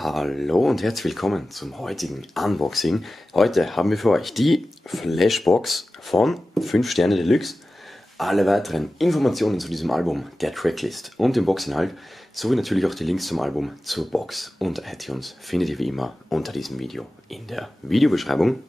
Hallo und herzlich willkommen zum heutigen Unboxing. Heute haben wir für euch die Flashbox von 5 Sterne Deluxe. Alle weiteren Informationen zu diesem Album, der Tracklist und dem Boxinhalt, sowie natürlich auch die Links zum Album, zur Box und iTunes findet ihr wie immer unter diesem Video in der Videobeschreibung.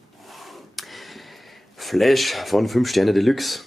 Flash von 5 Sterne Deluxe.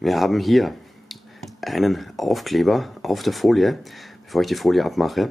Wir haben hier einen Aufkleber auf der Folie, bevor ich die Folie abmache.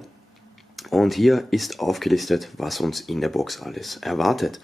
Und hier ist aufgelistet, was uns in der Box alles erwartet.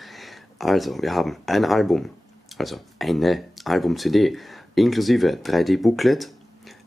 Also, wir haben ein Album, also eine Album-CD, inklusive 3D-Booklet,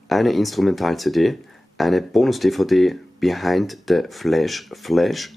eine Instrumental-CD, eine Bonus-DVD Behind the Flash Flash,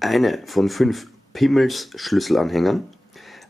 eine von fünf Pimmels Schlüsselanhängern,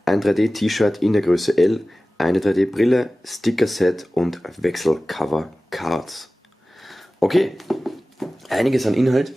ein 3D-T-Shirt in der Größe L, eine 3D-Brille, Sticker-Set und Wechselcover-Cards. Okay, einiges an Inhalt.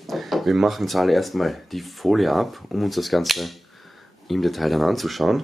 Wir machen zuallererst mal die Folie ab, um uns das Ganze im Detail dann anzuschauen.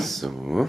So.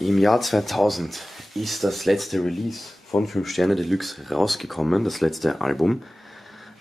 Im Jahr 2000 ist das letzte Release von 5 Sterne Deluxe rausgekommen, das letzte Album.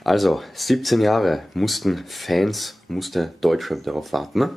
Also 17 Jahre mussten Fans, musste Deutschrap darauf warten.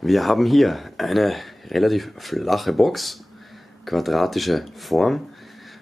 Wir haben hier eine relativ flache Box, quadratische Form.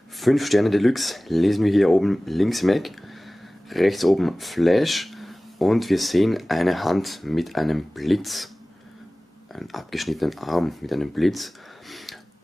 5 Sterne Deluxe lesen wir hier oben links Eck, rechts oben Flash und wir sehen eine Hand mit einem Blitz, einen abgeschnittenen Arm mit einem Blitz.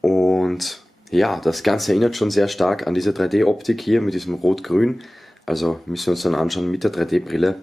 Und ja, das Ganze erinnert schon sehr stark an diese 3D-Optik hier mit diesem Rot-Grün. Also müssen wir uns dann anschauen mit der 3D-Brille,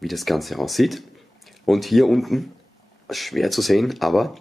wie das Ganze aussieht. Und hier unten, schwer zu sehen, aber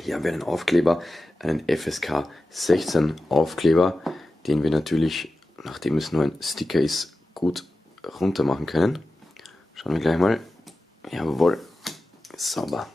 hier haben wir einen Aufkleber, einen FSK 16 Aufkleber, den wir natürlich, nachdem es nur ein Sticker ist, gut runter machen können. Schauen wir gleich mal. Jawohl, sauber.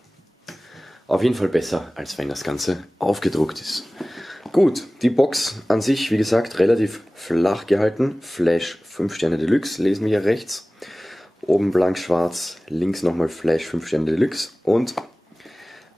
Auf jeden Fall besser, als wenn das Ganze aufgedruckt ist. Gut, die Box an sich, wie gesagt, relativ flach gehalten. Flash 5 Sterne Deluxe, lesen wir hier rechts. Oben blank schwarz, links nochmal Flash 5 Sterne Deluxe. Und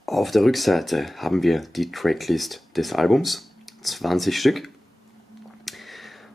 auf der Rückseite haben wir die Tracklist des Albums, 20 Stück.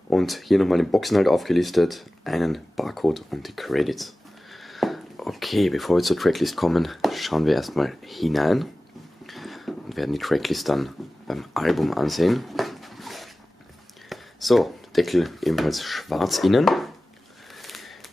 Und hier nochmal im Boxinhalt aufgelistet, einen Barcode und die Credits. Okay, bevor wir zur Tracklist kommen, schauen wir erstmal hinein und werden die Tracklist dann beim Album ansehen. So, Deckel ebenfalls schwarz innen.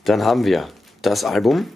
Dann haben wir das Album,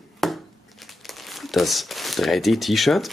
das 3D-T-Shirt.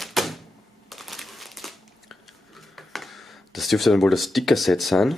Das dürfte dann wohl das Sticker-Set sein.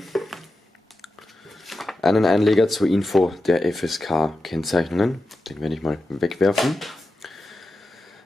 Einen Einleger zur Info der FSK-Kennzeichnungen. Den werde ich mal wegwerfen.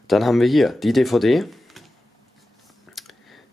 Dann haben wir hier die DVD,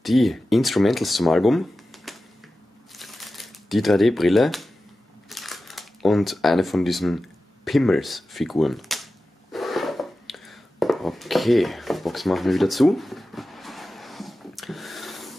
die Instrumentals zum Album, die 3D-Brille und eine von diesen Pimmels-Figuren. Okay, Box machen wir wieder zu.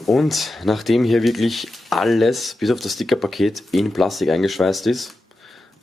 Und nachdem hier wirklich alles, bis auf das Stickerpaket, in Plastik eingeschweißt ist,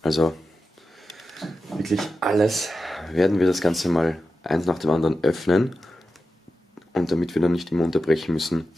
also wirklich alles, werden wir das Ganze mal eins nach dem anderen öffnen. Und damit wir dann nicht immer unterbrechen müssen,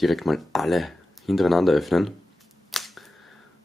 direkt mal alle hintereinander öffnen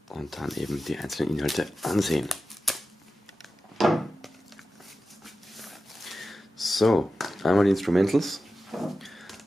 und dann eben die einzelnen Inhalte ansehen. So, einmal die Instrumentals.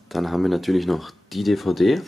Dann haben wir natürlich noch die DVD.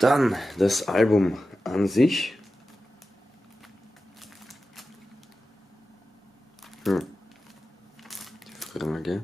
Dann das Album an sich. Hm. Die Frage.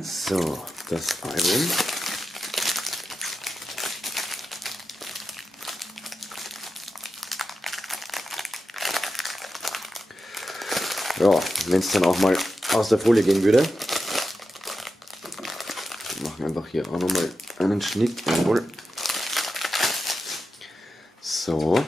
So, das Album. Ja, wenn es dann auch mal aus der Folie gehen würde. Einfach hier auch nochmal einen Schnitt. Jawohl. So.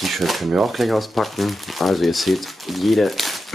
T-Shirt können wir auch gleich auspacken. Also ihr seht jede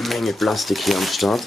Menge Plastik hier am Start.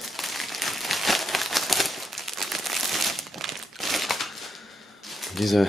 Diese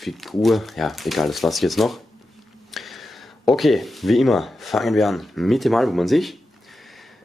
Figur, ja egal, das lasse ich jetzt noch. Okay, wie immer fangen wir an mit dem Album an sich.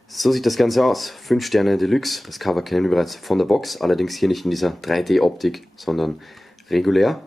So sieht das Ganze aus. 5 Sterne Deluxe. Das Cover kennen wir bereits von der Box, allerdings hier nicht in dieser 3D-Optik, sondern regulär.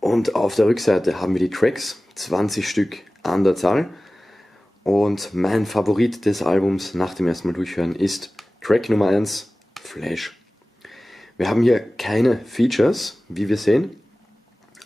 Und auf der Rückseite haben wir die Tracks, 20 Stück an der Zahl. Und mein Favorit des Albums nach dem ersten Mal durchhören ist Track Nummer 1, Flash. Wir haben hier keine Features, wie wir sehen.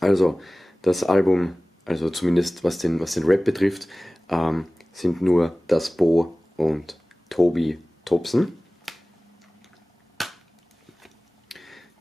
Also das Album, also zumindest was den, was den Rap betrifft, ähm, sind nur das Bo und Toby Thompson.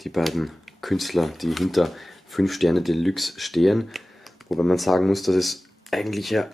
Die beiden Künstler, die hinter 5 Sterne Deluxe stehen. Wobei man sagen muss, dass es eigentlich ja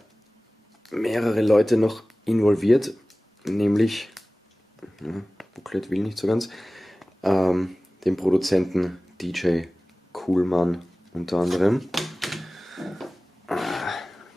mehrere Leute noch involviert, nämlich, ja, Booklet will nicht so ganz, ähm, den Produzenten DJ Coolmann unter anderem. Ah,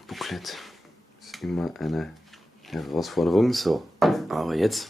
Booklet ist immer eine Herausforderung. So, aber jetzt,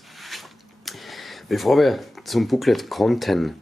bevor wir zum Booklet Content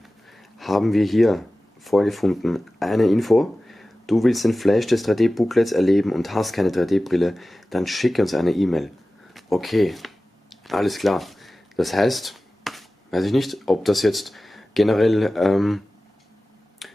haben wir hier vorgefunden eine Info. Du willst den Flash des 3D-Booklets erleben und hast keine 3D-Brille, dann schick uns eine E-Mail. Okay, alles klar. Das heißt, weiß ich nicht, ob das jetzt generell, ähm,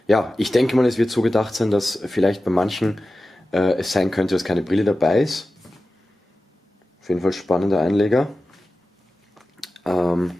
ja, ich denke mal, es wird so gedacht sein, dass vielleicht bei manchen äh, es sein könnte, dass keine Brille dabei ist. Auf jeden Fall spannender Einleger. Ähm,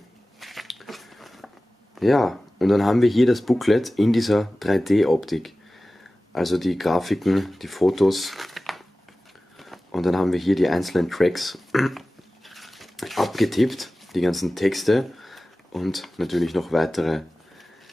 ja, und dann haben wir hier das Booklet in dieser 3D-Optik. Also die Grafiken, die Fotos. Und dann haben wir hier die einzelnen Tracks abgetippt, die ganzen Texte und natürlich noch weitere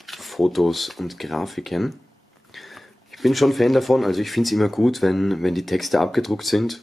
Fotos und Grafiken. Ich bin schon Fan davon, also ich finde es immer gut, wenn, wenn die Texte abgedruckt sind.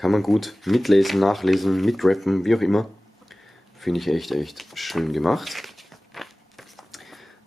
Kann man gut mitlesen, nachlesen, mitrappen, wie auch immer. Finde ich echt, echt schön gemacht.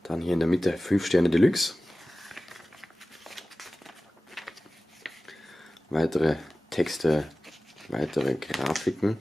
Dann hier in der Mitte 5 Sterne Deluxe. Weitere Texte, weitere Grafiken.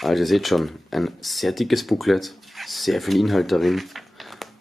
Also ihr seht schon, ein sehr dickes Booklet, sehr viel Inhalt darin,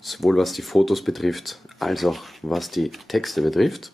sowohl was die Fotos betrifft, als auch was die Texte betrifft.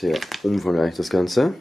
Sehr umfangreich das Ganze.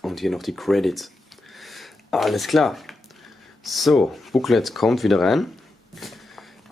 Und hier noch die Credits. Alles klar. So, Booklet kommt wieder rein.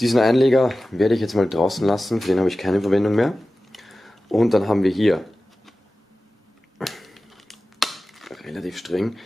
Diesen Einleger werde ich jetzt mal draußen lassen, für den habe ich keine Verwendung mehr. Und dann haben wir hier relativ streng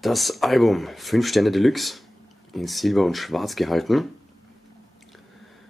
das Album 5 Sterne Deluxe in Silber und Schwarz gehalten.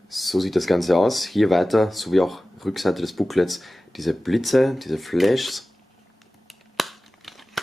So sieht das Ganze aus. Hier weiter, sowie auch Rückseite des Booklets, diese Blitze, diese Flashs.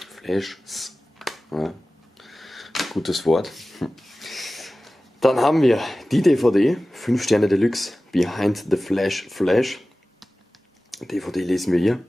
Flashs. Ja, gutes Wort. Dann haben wir die DVD, 5 Sterne Deluxe, Behind the Flash Flash. DVD lesen wir hier.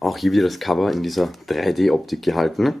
Auch hier wieder das Cover in dieser 3D-Optik gehalten.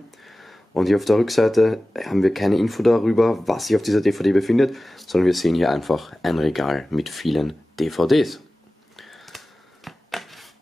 Und hier auf der Rückseite haben wir keine Info darüber, was sich auf dieser DVD befindet, sondern wir sehen hier einfach ein Regal mit vielen DVDs.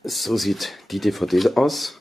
So sieht die DVD aus.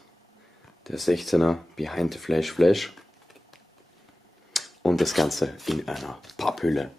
Der 16er Behind the Flash Flash und das Ganze in einer Papphülle.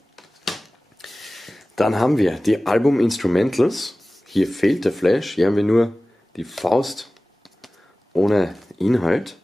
Dann haben wir die Album Instrumentals. Hier fehlt der Flash. Hier haben wir nur die Faust ohne Inhalt.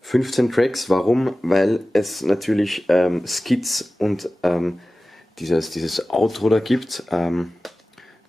15 Tracks. Warum? Weil es natürlich ähm, Skits und ähm, dieses, dieses Outro da gibt, ähm,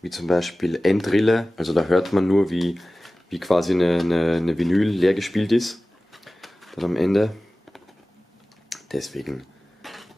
wie zum Beispiel Endrille. Also da hört man nur, wie, wie quasi eine, eine, eine Vinyl leer gespielt ist. Dann am Ende Deswegen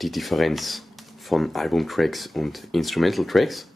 die Differenz von Albumtracks und Instrumental Tracks.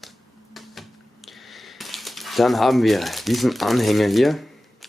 Dann haben wir diesen Anhänger hier,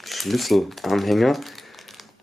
Schlüsselanhänger.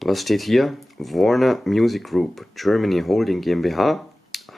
Was steht hier? Warner Music Group, Germany Holding GmbH,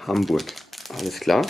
Hamburg. Alles klar.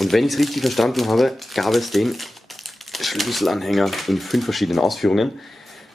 Und wenn ich es richtig verstanden habe, gab es den Schlüsselanhänger in fünf verschiedenen Ausführungen.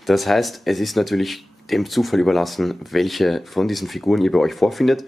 Das heißt, es ist natürlich dem Zufall überlassen, welche von diesen Figuren ihr bei euch vorfindet.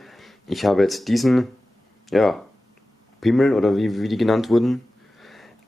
Ich habe jetzt diesen, ja, Pimmel oder wie, wie die genannt wurden,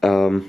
Ähm,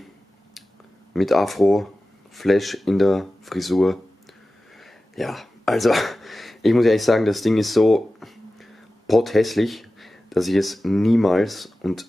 mit Afro, Flash in der Frisur. Ja, also ich muss ehrlich sagen, das Ding ist so pothässlich, dass ich es niemals und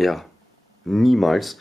ja, niemals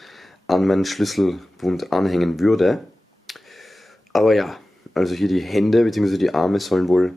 an meinen Schlüsselbund anhängen würde. Aber ja, also hier die Hände bzw. die Arme sollen wohl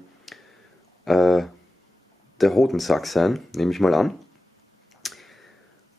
äh, der Hodensack sein, nehme ich mal an.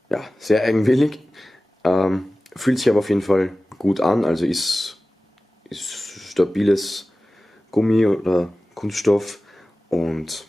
Ja, sehr eigenwillig. Ähm, fühlt sich aber auf jeden Fall gut an, also ist, ist stabiles Gummi oder Kunststoff und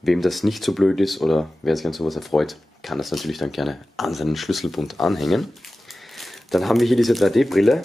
wem das nicht so blöd ist oder wer sich an sowas erfreut, kann das natürlich dann gerne an seinen Schlüsselbund anhängen. Dann haben wir hier diese 3D-Brille.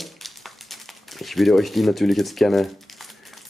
Ich würde euch die natürlich jetzt gerne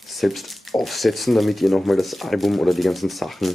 selbst aufsetzen, damit ihr nochmal das Album oder die ganzen Sachen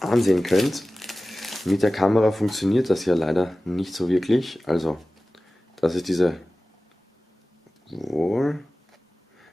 ansehen könnt. Mit der Kamera funktioniert das ja leider nicht so wirklich. Also, das ist diese.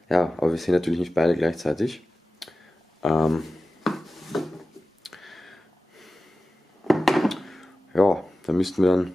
Ja, aber wir sehen natürlich nicht beide gleichzeitig. Ähm ja, da müssten wir dann,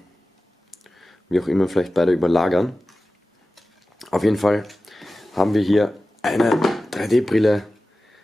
wie auch immer, vielleicht beide überlagern. Auf jeden Fall haben wir hier eine 3D-Brille,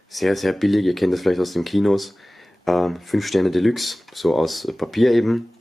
sehr, sehr billig. Ihr kennt das vielleicht aus den Kinos. 5 ähm, Sterne Deluxe, so aus Papier eben.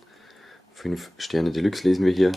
5 Sterne Deluxe lesen wir hier.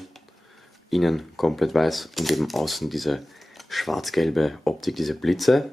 Innen komplett weiß und eben außen diese schwarz-gelbe Optik, diese Blitze.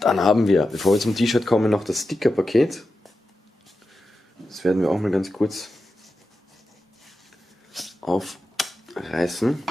Dann haben wir, bevor wir zum T-Shirt kommen, noch das Sticker-Paket. Das werden wir auch mal ganz kurz aufreißen.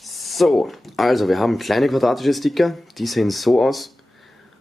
So, also wir haben kleine quadratische Sticker, die sehen so aus.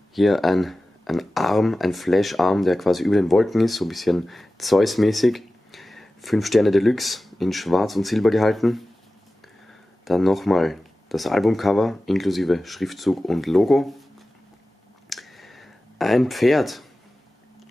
Hier ein, ein Arm, ein Flash-Arm, der quasi über den Wolken ist, so ein bisschen Zeus-mäßig. 5 Sterne Deluxe in schwarz und silber gehalten. Dann nochmal das Albumcover inklusive Schriftzug und Logo. Ein Pferd,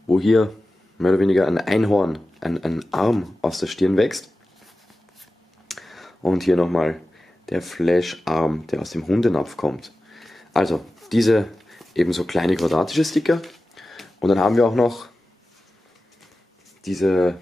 wo hier mehr oder weniger ein Einhorn, ein, ein Arm aus der Stirn wächst. Und hier nochmal der Flash-Arm, der aus dem Hundenapf kommt. Also diese ebenso kleine quadratische Sticker. Und dann haben wir auch noch diese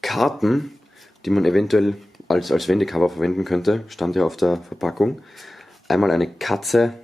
Karten, die man eventuell als, als Wendecover verwenden könnte, stand ja auf der Verpackung. Einmal eine Katze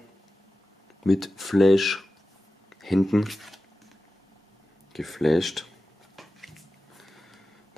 mit Flash-Händen, geflasht.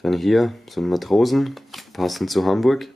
Dann hier so ein Matrosen, passend zu Hamburg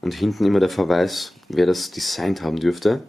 und hinten immer der Verweis, wer das designt haben dürfte.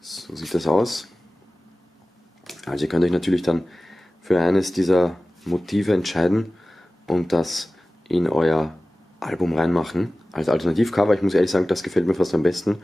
So sieht das aus. Also ihr könnt euch natürlich dann für eines dieser Motive entscheiden und das in euer Album reinmachen. Als Alternativcover, ich muss ehrlich sagen, das gefällt mir fast am besten.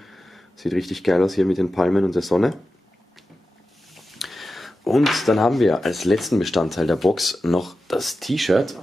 Sieht richtig geil aus hier mit den Palmen und der Sonne. Und dann haben wir als letzten Bestandteil der Box noch das T-Shirt.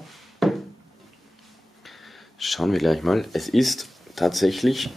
Schauen wir gleich mal. Es ist tatsächlich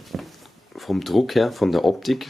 vom Druck her, von der Optik,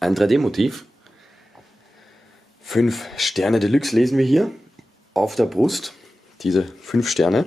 ein 3D-Motiv. 5 Sterne Deluxe lesen wir hier auf der Brust. Diese 5 Sterne.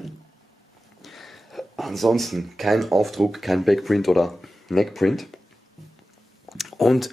Ansonsten kein Aufdruck, kein Backprint oder Neckprint. Und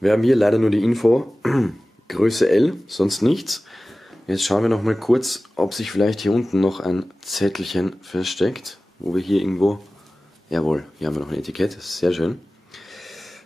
wir haben hier leider nur die Info, Größe L, sonst nichts. Jetzt schauen wir noch mal kurz, ob sich vielleicht hier unten noch ein Zettelchen versteckt, wo wir hier irgendwo... Jawohl, hier haben wir noch ein Etikett, sehr schön.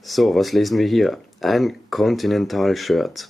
So, was lesen wir hier? Ein Continental-Shirt.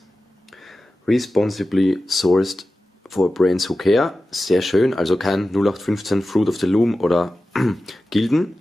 Responsibly sourced for brands who care. Sehr schön, also kein 0815 Fruit of the Loom oder Gilden.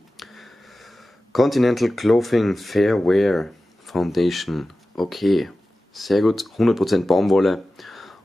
Continental Clothing Fair Wear Foundation. Okay, sehr gut. 100% Baumwolle.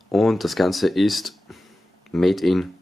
Und das Ganze ist made in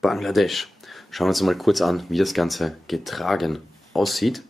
Bangladesch. Schauen wir uns mal kurz an, wie das Ganze getragen aussieht.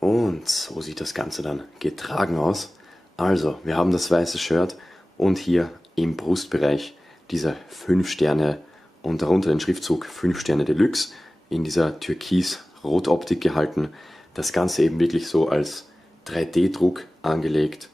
Und so sieht das Ganze dann getragen aus. Also, wir haben das weiße Shirt und hier im Brustbereich diese 5 Sterne und darunter den Schriftzug 5 Sterne Deluxe in dieser türkis-rot-Optik gehalten. Das Ganze eben wirklich so als 3D-Druck angelegt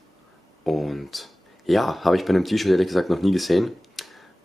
und ja, habe ich bei einem T-Shirt ehrlich gesagt noch nie gesehen.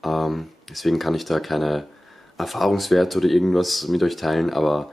Ähm, deswegen kann ich da keine Erfahrungswerte oder irgendwas mit euch teilen, aber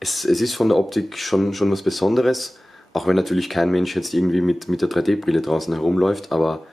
es, es ist von der Optik schon, schon was Besonderes. Auch wenn natürlich kein Mensch jetzt irgendwie mit, mit der 3D-Brille draußen herumläuft, aber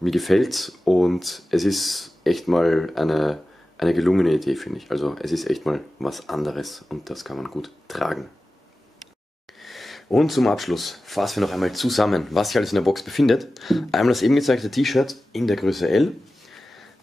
mir gefällt's und es ist echt mal eine, eine gelungene Idee, finde ich. Also es ist echt mal was anderes und das kann man gut tragen. Und zum Abschluss fassen wir noch einmal zusammen, was sich alles in der Box befindet. Einmal das eben gezeigte T-Shirt in der Größe L,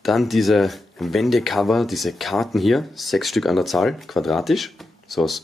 dann diese Wendecover, diese Karten hier, sechs Stück an der Zahl, quadratisch, so aus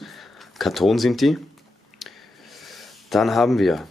Karton sind die. Dann haben wir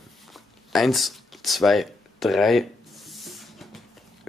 eins, zwei, drei,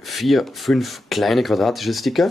vier, fünf kleine quadratische Sticker,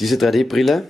diese 3D-Brille,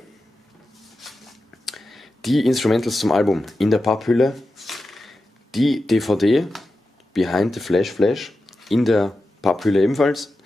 die Instrumentals zum Album. In der Papphülle, die DVD Behind the Flash Flash in der Papphülle ebenfalls,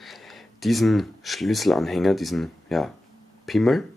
diesen Schlüsselanhänger, diesen ja, Pimmel.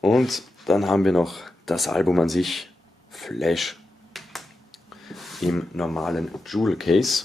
Und dann haben wir noch das Album an sich, Flash, im normalen Jewel Case.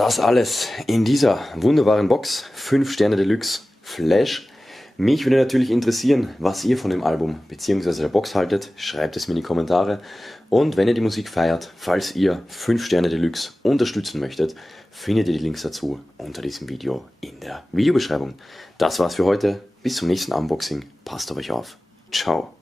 Das alles in dieser wunderbaren Box. 5 Sterne Deluxe Flash. Mich würde natürlich interessieren, was ihr von dem Album bzw. der Box haltet. Schreibt es mir in die Kommentare. Und wenn ihr die Musik feiert, falls ihr 5 Sterne Deluxe unterstützen möchtet, findet ihr die Links dazu unter diesem Video in der Videobeschreibung. Das war's für heute. Bis zum nächsten Unboxing. Passt auf euch auf. Ciao.